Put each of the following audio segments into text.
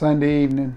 Sunday evening,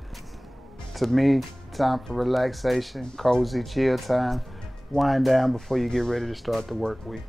to me, time for relaxation, cozy, chill time, wind down before you get ready to start the work week.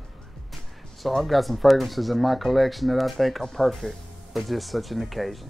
So I've got some fragrances in my collection that I think are perfect for just such an occasion.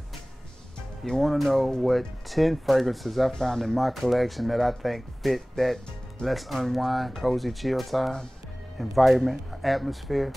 You want to know what 10 fragrances I found in my collection that I think fit that let's unwind, cozy, chill time, environment, atmosphere?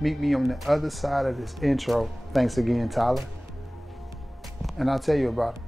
Meet me on the other side of this intro. Thanks again, Tyler. And I'll tell you about them.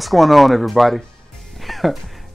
What's going on, everybody?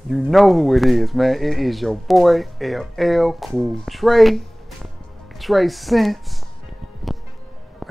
you know who it is, man. It is your boy LL Cool Trey, TraScents,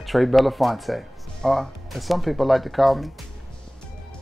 Trey Belafonte. Uh, as some people like to call me,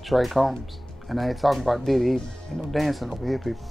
Trey Combs. And I ain't talking about Diddy either. Ain't no dancing over here, people.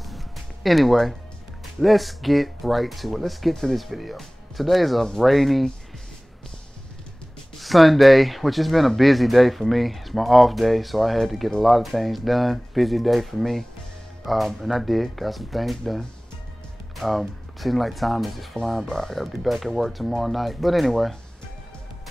Anyway, let's get right to it. Let's get to this video. Today is a rainy Sunday, which has been a busy day for me. It's my off day, so I had to get a lot of things done. Busy day for me, um, and I did. Got some things done. Um, seems like time is just flying by. I gotta be back at work tomorrow night. But anyway,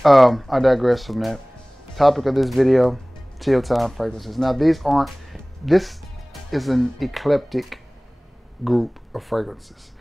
um, I digress from that. Topic of this video: chill time fragrances. Now these aren't. This is an eclectic group of fragrances,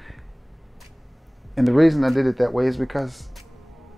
and the reason I did it that way is because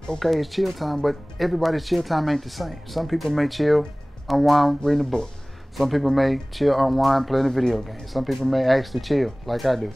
okay, it's chill time, but everybody's chill time ain't the same. Some people may chill, unwind, reading a book. Some people may chill, unwind, playing a video game. Some people may actually chill, like I do.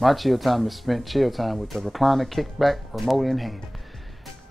My chill time is spent chill time with the recliner, kickback, remote in hand.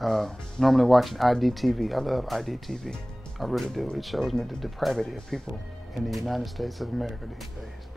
Uh, normally watching IDTV. I love IDTV. I really do. It shows me the depravity of people in the United States of America these days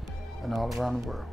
and all around the world.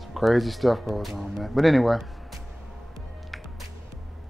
Some crazy stuff goes on, man. But anyway,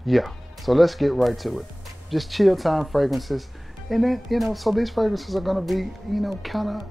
yeah. So let's get right to it. Just chill time fragrances. And then, you know, so these fragrances are gonna be, you know, kind of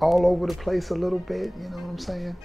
all over the place a little bit, you know what I'm saying?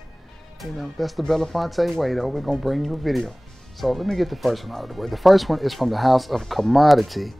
You know, that's the Belafonte way though. We're gonna bring you a video. So let me get the first one out of the way. The first one is from the House of Commodity.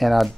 And I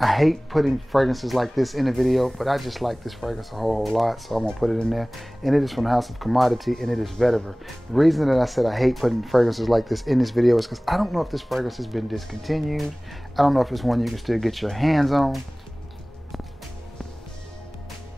I hate putting fragrances like this in a video, but I just like this fragrance a whole, whole lot, so I'm gonna put it in there. And it is from the House of Commodity, and it is vetiver. The reason that I said I hate putting fragrances like this in this video is because I don't know if this fragrance has been discontinued. I don't know if it's one you can still get your hands on.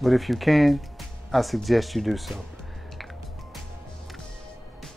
But if you can, I suggest you do so.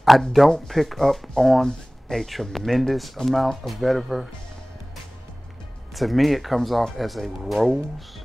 I don't pick up on a tremendous amount of vetiver. To me it comes off as a rose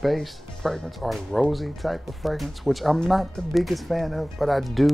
based fragrance or a rosy type of fragrance which i'm not the biggest fan of but i do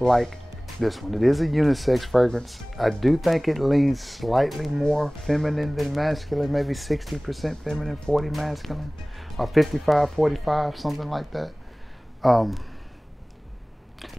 like this one. It is a unisex fragrance. I do think it leans slightly more feminine than masculine maybe 60% feminine 40 masculine or 55 45 something like that. Um,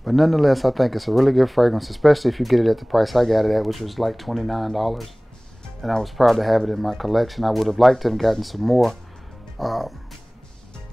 but nonetheless i think it's a really good fragrance especially if you get it at the price i got it at which was like $29 and I was proud to have it in my collection. I would have liked to have gotten some more um,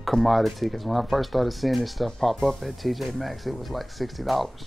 commodity because when I first started seeing this stuff pop up at TJ Maxx, it was like $60.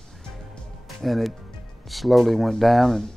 And it slowly went down and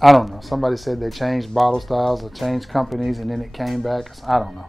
I don't know. Somebody said they changed bottle styles or changed companies and then it came back. I don't know.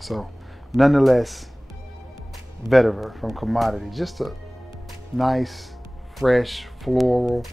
So nonetheless, Vetiver from Commodity. Just a nice, fresh, floral,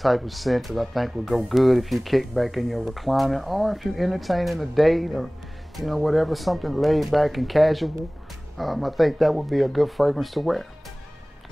type of scent that I think would go good if you kick back in your recliner or if you're entertaining a date or you know whatever something laid back and casual. Um, I think that would be a good fragrance to wear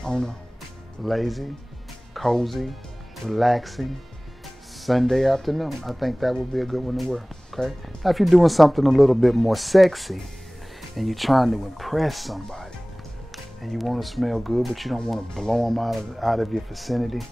on a lazy cozy relaxing Sunday afternoon. I think that would be a good one to wear okay? Now if you're doing something a little bit more sexy and you're trying to impress somebody and you want to smell good but you don't want to blow them out of, out of your vicinity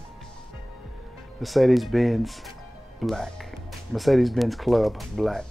Mercedes-Benz Black. Mercedes-Benz Club Black.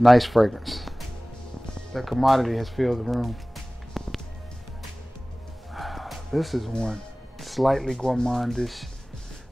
Nice fragrance. That commodity has filled the room. This is one slightly gourmandish,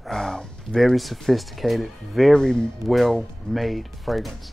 uh, very sophisticated, very well made fragrance.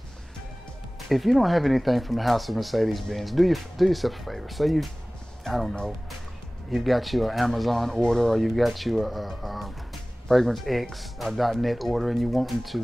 If you don't have anything from the house of Mercedes-Benz, do you do yourself a favor. Say you, I don't know, you've got you an Amazon order or you've got you a, a, a fragrancex.net order and you want them to,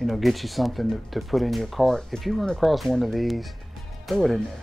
you know, get you something to, to put in your cart, if you run across one of these, throw it in there.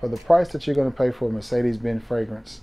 For the price that you're going to pay for a Mercedes-Benz fragrance,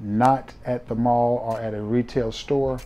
not at the mall or at a retail store,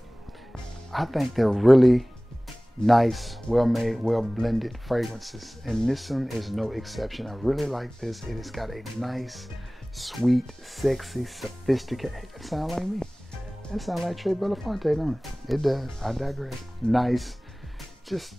I think they're really nice, well-made, well-blended fragrances. And this one is no exception. I really like this. It has got a nice, sweet, sexy, sophisticated, that sounds like me. That sounds like Trey Belafonte, don't it? It does. I digress. Nice. Just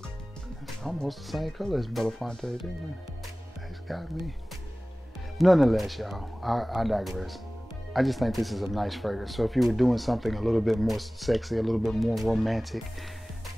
almost the same color as Belafonte. That's got me. Nonetheless, y'all, I, I digress. I just think this is a nice fragrance. So if you were doing something a little bit more sexy, a little bit more romantic,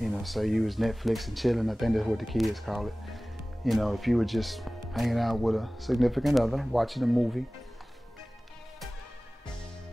you know, say you was Netflix and chilling, I think that's what the kids call it. You know, if you were just hanging out with a significant other, watching a movie,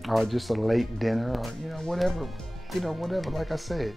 or just a late dinner, or you know, whatever, you know, whatever. Like I said,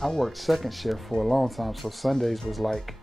I worked second shift for a long time, so Sundays was like,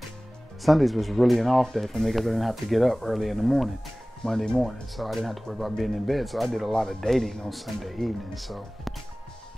Sundays was really an off day for me because I didn't have to get up early in the morning. Monday morning, so I didn't have to worry about being in bed. So I did a lot of dating on Sunday evening. So,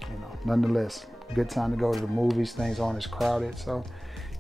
you know, nonetheless, good time to go to the movies. Things aren't as crowded. So,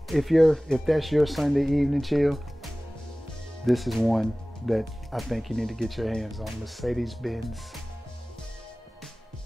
if you're if that's your Sunday evening chill, this is one that I think you need to get your hands on. Mercedes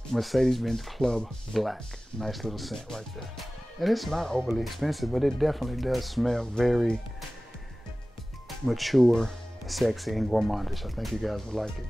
Benz. Mercedes Benz Club Black. Nice little scent right there. And it's not overly expensive, but it definitely does smell very mature sexy and gourmandish. I think you guys would like it.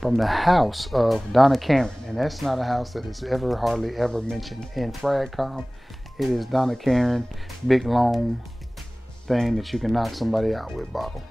From the house of Donna Karan, and that's not a house that is ever hardly ever mentioned in Fragcom. It is Donna Karan, big long thing that you can knock somebody out with bottle,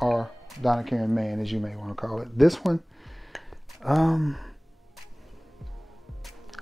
or Donna Karan man, as you may want to call it. This one, um,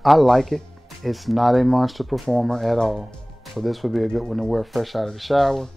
I like it. It's not a monster performer at all. So this would be a good one to wear fresh out of the shower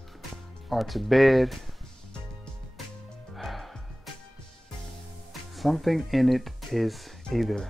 or to bed something in it is either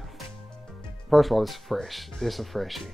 first of all it's fresh it's a freshie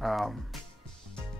um,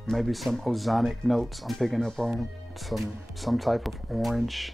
maybe some ozonic notes i'm picking up on some some type of orange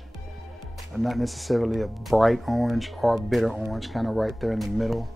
not necessarily a bright orange or bitter orange kind of right there in the middle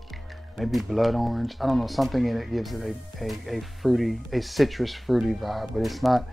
maybe blood orange i don't know something in it gives it a, a, a fruity a citrus fruity vibe but it's not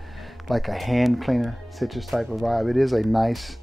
like a hand cleaner citrus type of vibe it is a nice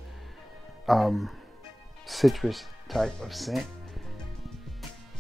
um, citrus type of scent.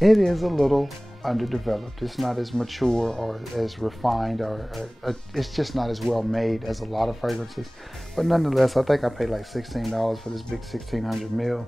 It is a little underdeveloped. It's not as mature or as refined or, or, it's just not as well made as a lot of fragrances. But nonetheless, I think I paid like $16 for this big 1600 mil.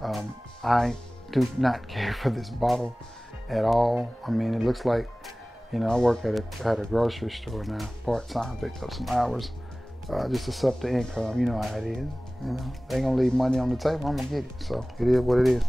Um, I do not care for this bottle at all. I mean, it looks like, you know, I work at a, at a grocery store now, part-time, picked up some hours uh, just to sup the income. You know how it is. You know, they ain't gonna leave money on the table. I'm gonna get it. So it is what it is.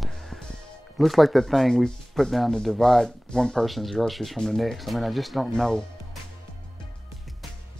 Looks like the thing we put down to divide one person's groceries from the next. I mean, I just don't know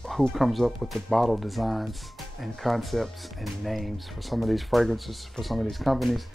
who comes up with the bottle designs and concepts and names for some of these fragrances for some of these companies.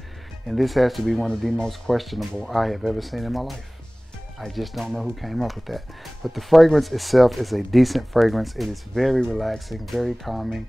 And this has to be one of the most questionable I have ever seen in my life. I just don't know who came up with that. But the fragrance itself is a decent fragrance. It is very relaxing, very calming.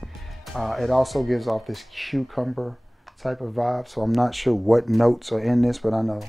Uh, it also gives off this cucumber type of vibe. So I'm not sure what notes are in this, but I know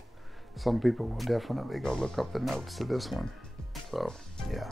some people will definitely go look up the notes to this one. So yeah.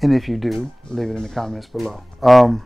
And if you do, leave it in the comments below. Um,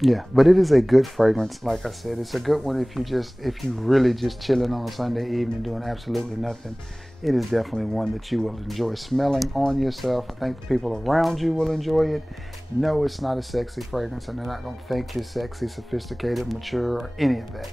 yeah, but it is a good fragrance. Like I said, it's a good one if you just if you really just chilling on a Sunday evening doing absolutely nothing. It is definitely one that you will enjoy smelling on yourself. I think the people around you will enjoy it. No, it's not a sexy fragrance, and they're not gonna think you're sexy, sophisticated, mature, or any of that.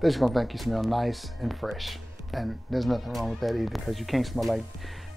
They're just gonna think you smell nice and fresh. And there's nothing wrong with that either, because you can't smell like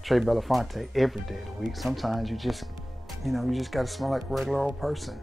Trey Belafonte every day of the week. Sometimes you just, you know, you just gotta smell like a regular old person.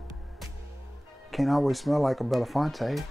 Can't always smell like a Belafonte.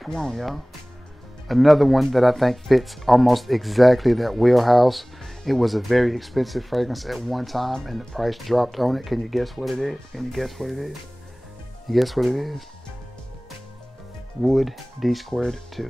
Come on, y'all. Another one that I think fits almost exactly that wheelhouse. It was a very expensive fragrance at one time and the price dropped on it. Can you guess what it is? Can you guess what it is? You guess what it is? Wood D squared 2.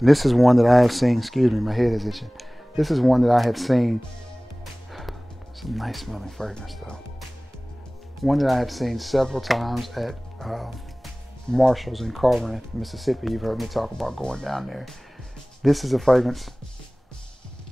And this is one that I have seen, excuse me, my head is itching. This is one that I have seen, some nice smelling fragrance though. One that I have seen several times at um, Marshalls in Corinth, Mississippi. You've heard me talk about going down there. This is a fragrance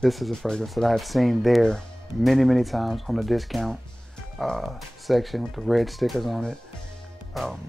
This is a fragrance that I have seen there many, many times on the discount uh, section with the red stickers on it. Um,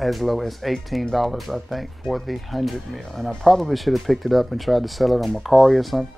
as low as $18, I think, for the 100 mil. And I probably should have picked it up and tried to sell it on Mercari or something.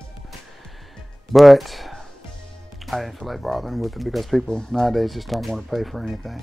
But I didn't feel like bothering with it because people nowadays just don't want to pay for anything.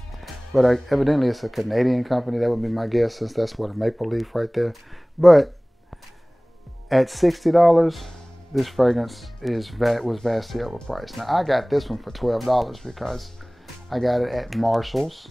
But I, evidently it's a Canadian company. That would be my guess since that's what a maple leaf right there. But at $60, this fragrance is was vastly overpriced. Now I got this one for $12 because I got it at Marshall's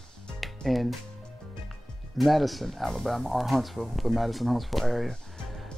in Madison, Alabama, or Huntsville, the Madison Huntsville area,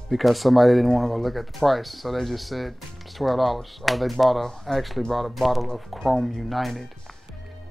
because somebody didn't want to go look at the price. So they just said it's twelve dollars. Or they bought a actually bought a bottle of Chrome United.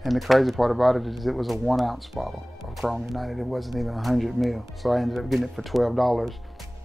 And the crazy part about it is it was a one ounce bottle of Chrome United. It wasn't even hundred mil. So I ended up getting it for twelve dollars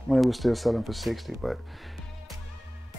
when it was still selling for sixty. But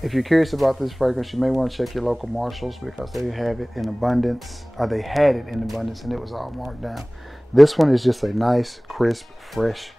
if you're curious about this fragrance, you may want to check your local Marshalls because they have it in abundance, or they had it in abundance and it was all marked down. This one is just a nice, crisp, fresh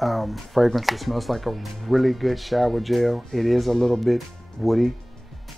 um, fragrance. It smells like a really good shower gel. It is a little bit woody.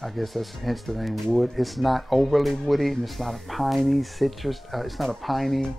I guess that's hence the name wood. It's not overly woody and it's not a piney citrus. Uh, it's not a piney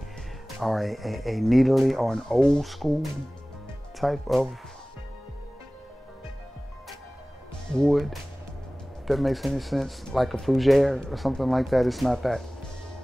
or a, a, a needly or an old school type of wood. If that makes any sense. Like a fougere or something like that. It's not that.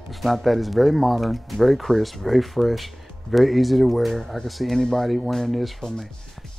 It's not that. It's very modern, very crisp, very fresh, very easy to wear. I can see anybody wearing this from a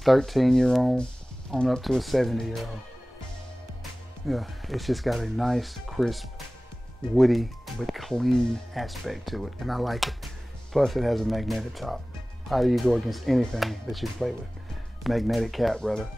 13 year old on up to a 70 year old. Yeah, it's just got a nice, crisp, woody, but clean aspect to it. And I like it. Plus it has a magnetic top. How do you go against anything that you can play with? Magnetic cap, brother.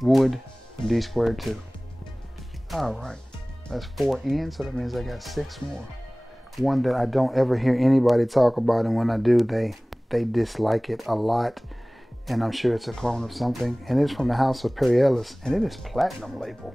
Wood, Dsquared2. All right. That's four in, so that means I got six more. One that I don't ever hear anybody talk about, and when I do, they they dislike it a lot. And I'm sure it's a clone of something. And it's from the House of Perry Ellis, and it is platinum label.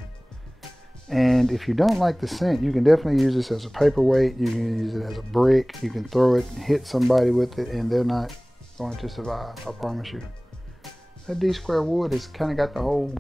And if you don't like the scent, you can definitely use this as a paperweight. You can use it as a brick. You can throw it, hit somebody with it, and they're not going to survive. I promise you. That D square wood has kind of got the whole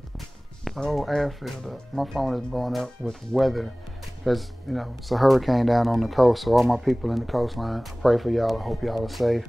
the whole air filled up. My phone is blowing up with weather because, you know, it's a hurricane down on the coast. So all my people in the coastline, I pray for y'all. I hope y'all are safe.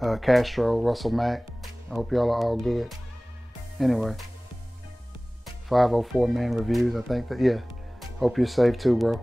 Uh, Castro, Russell Mack, I hope y'all are all good. Anyway, 504 man reviews. I think that, yeah, hope you're safe too, bro.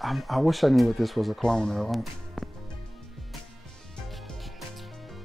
I'm, i wish I knew what this was a clone of. I'm,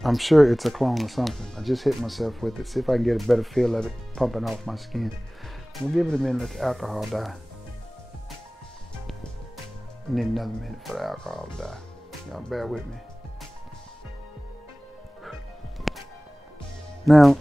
I'm sure it's a clone or something. I just hit myself with it. See if I can get a better feel of it pumping off my skin. We'll give it a minute, let the alcohol die. Need another minute for the alcohol to die. Y'all bear with me. Now,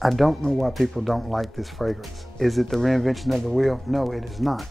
I don't know why people don't like this fragrance. Is it the reinvention of the wheel? No, it is not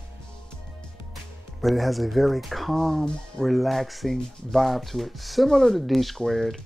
but it has a very calm, relaxing vibe to it, similar to D squared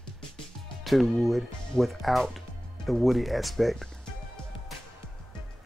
to wood without the woody aspect.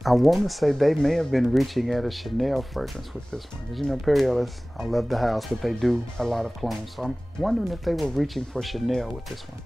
I want to say they may have been reaching at a Chanel fragrance with this one. Because you know, Perry Ellis, I love the house, but they do a lot of clones. So I'm wondering if they were reaching for Chanel with this one.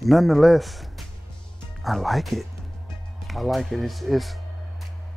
Nonetheless, I like it. I like it. It's, it's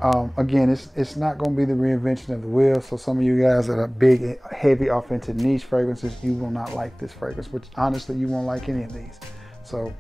um, again, it's it's not going to be the reinvention of the wheel. So some of you guys that are big, heavy off into niche fragrances, you will not like this fragrance. Which honestly, you won't like any of these. So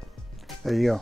there you go.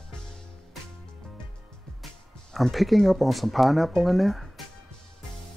I'm picking up on some pineapple in there.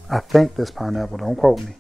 I think this pineapple. Don't quote me.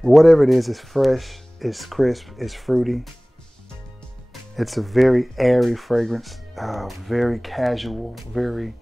Whatever it is, it's fresh, it's crisp, it's fruity. It's a very airy fragrance, uh, very casual, very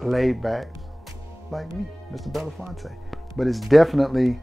laid back, like me, Mr. Belafonte. But it's definitely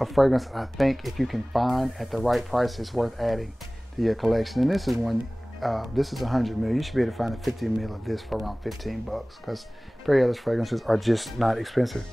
a fragrance I think if you can find at the right price, it's worth adding to your collection. And this is one, uh, this is 100 mil. You should be able to find a 50 mil of this for around 15 bucks because Perry Ellis fragrances are just not expensive.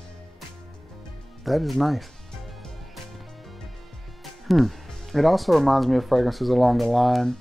That is nice. Hmm. It also reminds me of fragrances along the line.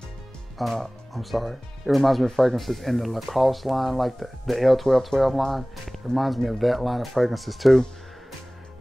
Uh, I'm sorry, it reminds me of fragrances in the Lacoste line, like the, the L1212 line. It reminds me of that line of fragrances too,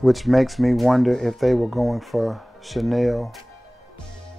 which makes me wonder if they were going for Chanel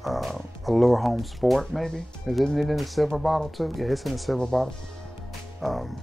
uh, Allure Homme Sport, maybe. Isn't it in a silver bottle too? Yeah, it's in a silver bottle. Um,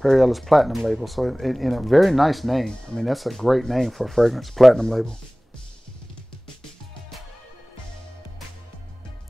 Perry Ellis Platinum label. So in a very nice name. I mean, that's a great name for a fragrance, Platinum label.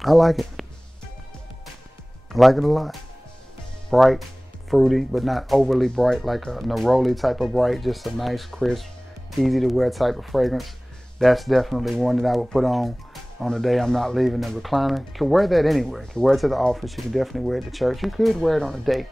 I like it. I like it a lot. Bright, fruity, but not overly bright like a Neroli type of bright. Just a nice, crisp, easy to wear type of fragrance. That's definitely one that I would put on on the day I'm not leaving the recliner. You can wear that anywhere. You can wear it to the office. You can definitely wear it to church. You could wear it on a date.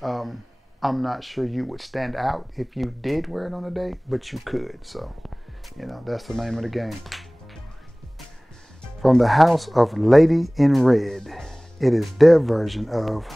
Um, I'm not sure you would stand out if you did wear it on a date, but you could. So, you know, that's the name of the game. From the house of Lady in Red, it is their version of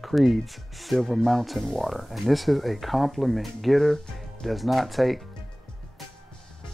Creed's Silver Mountain Water. And this is a compliment getter. Does not take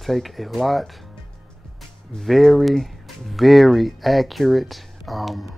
take a lot very, very accurate. Um,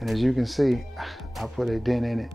and as you can see, I put a dent in it.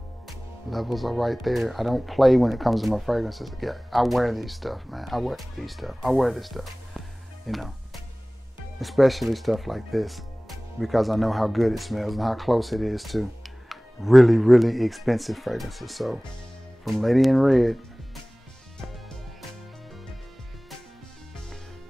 Levels are right there. I don't play when it comes to my fragrances. Yeah, I wear these stuff, man. I wear these stuff. I wear this stuff, you know, especially stuff like this because I know how good it smells and how close it is to really, really expensive fragrances. So from Lady in Red,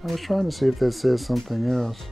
I was trying to see if that says something else.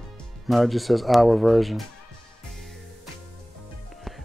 No, it just says our version.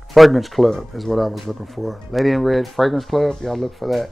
Fragrance Club is what I was looking for. Lady in Red Fragrance Club, y'all look for that.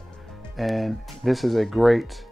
And this is a great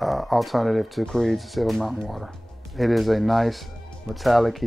uh, alternative to Creed's Silver Mountain Water. It is a nice, metallic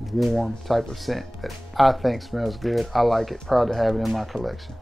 warm type of scent that I think smells good. I like it. Proud to have it in my collection.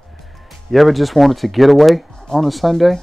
You ever just wanted to get away on a Sunday?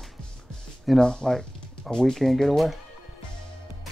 You know, like a weekend getaway?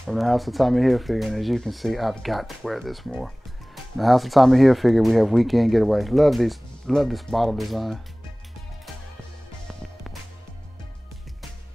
from the House of Tommy Hilfiger. And as you can see, I've got to wear this more. The House of Tommy Hilfiger, we have Weekend Getaway. Love these, love this bottle design.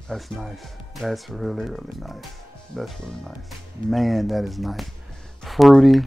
That's nice. That's really, really nice. That's really nice. Man, that is nice. Fruity.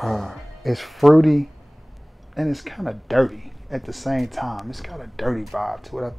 Uh, it's fruity and it's kind of dirty at the same time. It's got a dirty vibe to it. I,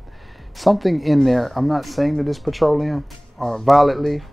something in there, I'm not saying that it's petroleum or violet leaf,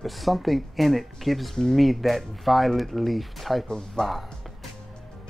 but something in it gives me that violet leaf type of vibe.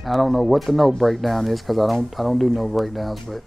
I don't know what the note breakdown is because I don't I don't do no breakdowns, but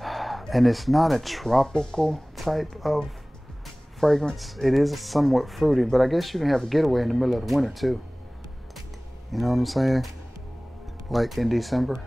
and it's not a tropical type of fragrance. It is somewhat fruity, but I guess you can have a getaway in the middle of the winter too. You know what I'm saying? Like in December,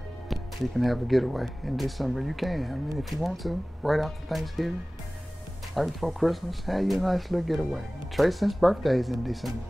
you can have a getaway in December. You can. I mean, if you want to, right after Thanksgiving right before Christmas, have you a nice little getaway. Tracy's birthday is in December.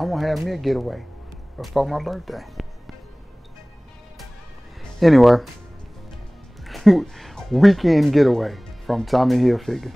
I'm gonna have me a getaway before my birthday. Anyway, weekend getaway from Tommy Hilfiger.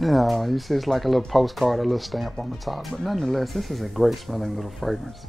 Yeah, you see it's like a little postcard, a little stamp on the top, but nonetheless, this is a great smelling little fragrance.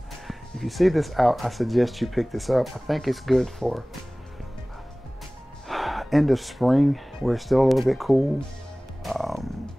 If you see this out, I suggest you pick this up. I think it's good for end of spring where it's still a little bit cool. Um,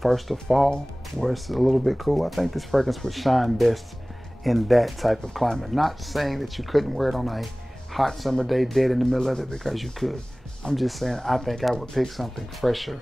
first of fall where it's a little bit cool. I think this fragrance would shine best in that type of climate. Not saying that you couldn't wear it on a hot summer day dead in the middle of it because you could. I'm just saying I think I would pick something fresher,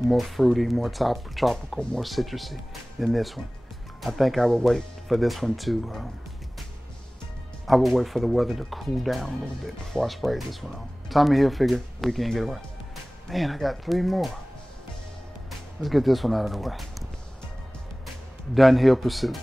more fruity, more top, tropical, more citrusy than this one. I think I would wait for this one to, um, I would wait for the weather to cool down a little bit before I spray this one on. Tommy Hilfiger we can get away. Man, I got three more. Let's get this one out of the way. Dunhill Pursuit.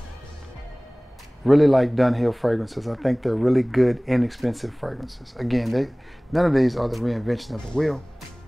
Really like Dunhill fragrances. I think they're really good, inexpensive fragrances. Again, they none of these are the reinvention of the wheel.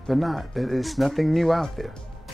They're not. It's nothing new out there.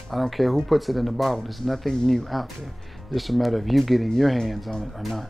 I don't care who puts it in the bottle. There's nothing new out there. It's just a matter of you getting your hands on it or not.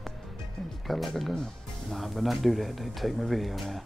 Got like a gun. Nah, but not do that. They take my video now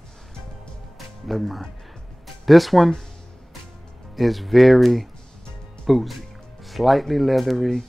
never mind. This one is very boozy, slightly leathery,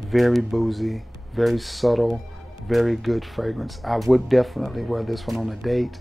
very boozy, very subtle, very good fragrance. I would definitely wear this one on a date.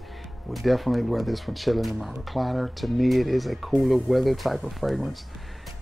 Would definitely wear this one chilling in my recliner. To me, it is a cooler weather type of fragrance.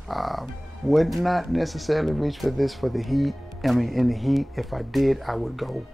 Um, would not necessarily reach for this for the heat. I mean, in the heat, if I did, I would go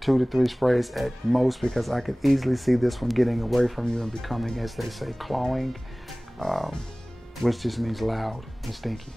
two to three sprays at most because I could easily see this one getting away from you and becoming, as they say, clawing, um, which just means loud and stinky.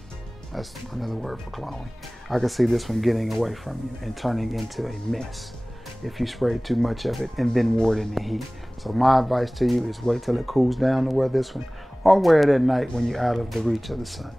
That's another word for clawing. I could see this one getting away from you and turning into a mess if you spray too much of it and then wore it in the heat. So my advice to you is wait till it cools down to wear this one or wear it at night when you're out of the reach of the sun.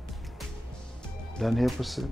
Dunhill for pursuit.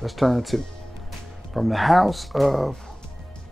Let's turn to from the house of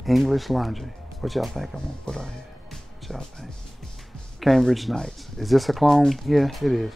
English Laundry. What y'all think I'm gonna put out here? What y'all think? Cambridge Nights. Is this a clone? Yeah, it is.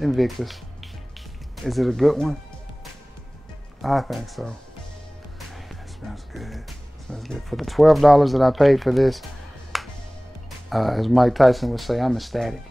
Invictus. Is it a good one? I think so. That smells good. For the twelve dollars that I paid for this, uh, as Mike Tyson would say, I'm ecstatic.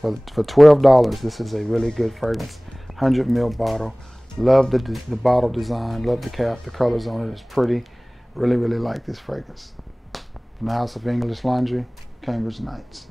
For for twelve dollars, this is a really good fragrance. Hundred ml bottle. Love the the bottle design. Love the cap. The colors on it is pretty. Really, really like this fragrance. From the House of English Laundry, Cambridge Nights.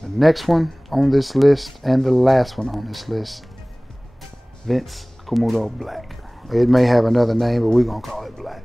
The next one on this list and the last one on this list, Vince Camuto Black. It may have another name, but we're gonna call it Black.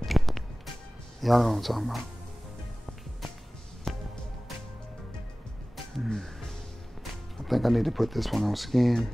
Y'all know what I'm talking about. Hmm. I think I need to put this one on skin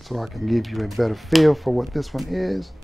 so I can give you a better feel for what this one is.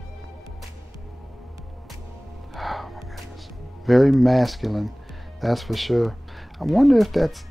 Oh my goodness. Very masculine, that's for sure. I wonder if that's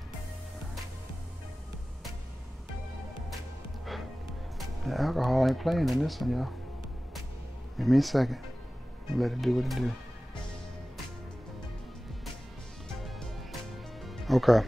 the alcohol ain't playing in this one, y'all. Give me a second. Let it do what it do. Okay.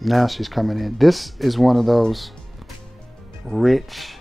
Now she's coming in. This is one of those rich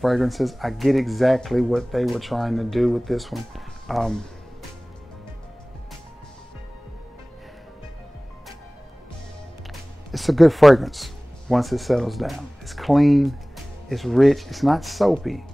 fragrances. I get exactly what they were trying to do with this one. Um, it's a good fragrance once it settles down. It's clean, it's rich, it's not soapy,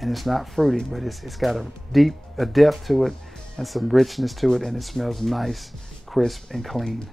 and it's not fruity, but it's, it's got a deep, a depth to it and some richness to it, and it smells nice, crisp, and clean.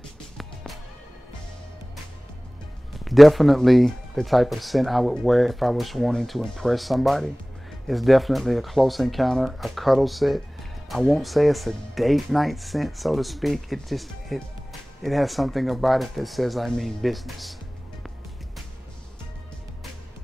Definitely the type of scent I would wear if I was wanting to impress somebody. It's definitely a close encounter, a cuddle scent. I won't say it's a date night scent, so to speak. It just, it, it has something about it that says I mean business.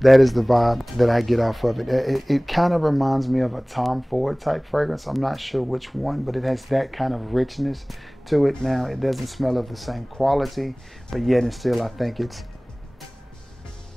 That is the vibe that I get off of it. It, it kind of reminds me of a Tom Ford type fragrance. I'm not sure which one, but it has that kind of richness to it. Now, it doesn't smell of the same quality, but yet and still I think it's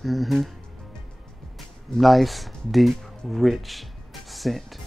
mm-hmm, nice, deep, rich scent.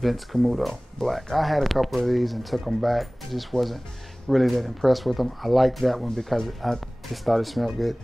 Vince Camuto Black. I had a couple of these and took them back. Just wasn't really that impressed with them. I like that one because I just thought it smelled good.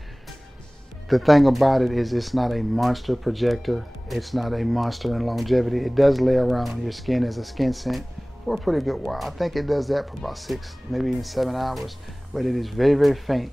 The thing about it is it's not a monster projector. It's not a monster in longevity. It does lay around on your skin as a skin scent for a pretty good while. I think it does that for about six, maybe even seven hours, but it is very, very faint.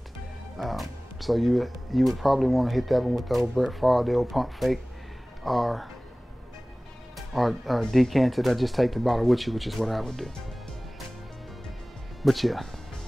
Um, so you you would probably want to hit that one with the old Brett Favre, the old pump fake, or, or, or decanted, or just take the bottle with you, which is what I would do. But yeah,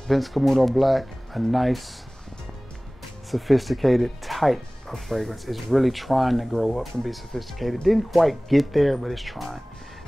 Vince Camuto Black, a nice, sophisticated type of fragrance. It's really trying to grow up and be sophisticated. Didn't quite get there, but it's trying.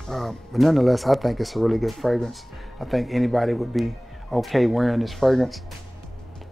Um, but nonetheless, I think it's a really good fragrance. I think anybody would be okay wearing this fragrance.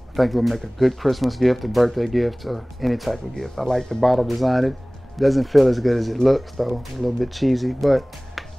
I think it would make a good Christmas gift, a birthday gift, or any type of gift. I like the bottle design. It doesn't feel as good as it looks, though. A little bit cheesy, but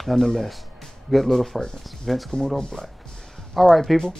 nonetheless, good little fragrance. Vince Camuto Black. All right, people.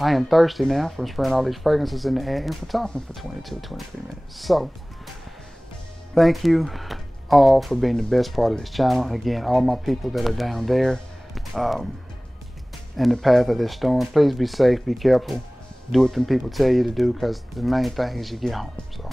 I am thirsty now from spraying all these fragrances in the air and for talking for 22, 23 minutes. So, thank you all for being the best part of this channel. Again, all my people that are down there um, in the path of this storm, please be safe, be careful, do what them people tell you to do because the main thing is you get home. So,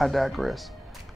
I digress.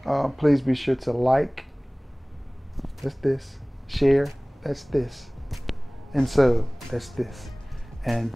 Uh, please be sure to like, that's this, share, that's this and so that's this. And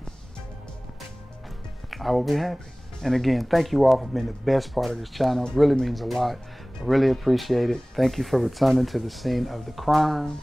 I will be happy. And again, thank you all for being the best part of this channel. It really means a lot. I really appreciate it. Thank you for returning to the scene of the crime.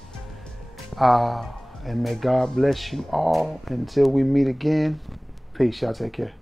Uh, and may God bless you all. Until we meet again, peace. Y'all take care.